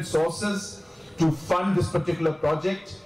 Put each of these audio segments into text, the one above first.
sources to fund this particular project.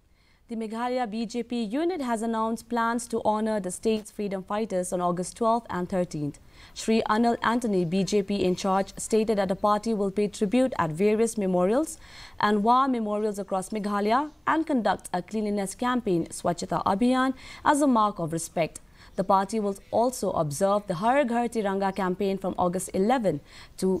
The Meghalaya BJP unit has announced plans to honor the state's freedom fighters on August 12th and 13th. Sri Anil Antony, BJP in charge, stated that the party will pay tribute at various memorials and war memorials across Meghalaya and conduct a cleanliness campaign, Swachhata Abhiyan, as a mark of respect. The party will also observe the Har Ghar Tiranga campaign from August 11 to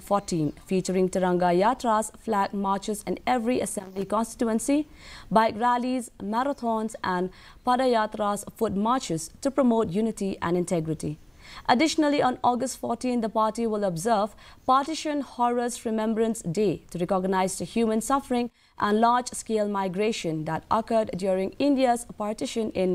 14, featuring Tiranga Yatras, flag marches in every assembly constituency, bike rallies, marathons and Padayatras foot marches to promote unity and integrity. Additionally, on August 14, the party will observe Partition Horrors Remembrance Day to recognize the human suffering and large-scale migration that occurred during India's partition in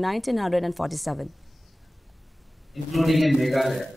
1947 including in Meghalaya.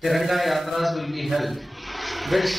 Tiranga Yatras will be held, which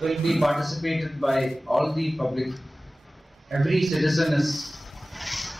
will be participated by all the public. Every citizen is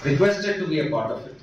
requested to be a part of it.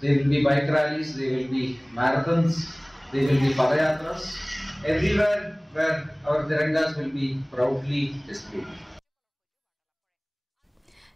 There will be bike rallies, there will be marathons, there will be padayatras, everywhere where our Tirangas will be proudly displayed.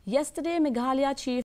Yesterday, Meghalaya Chief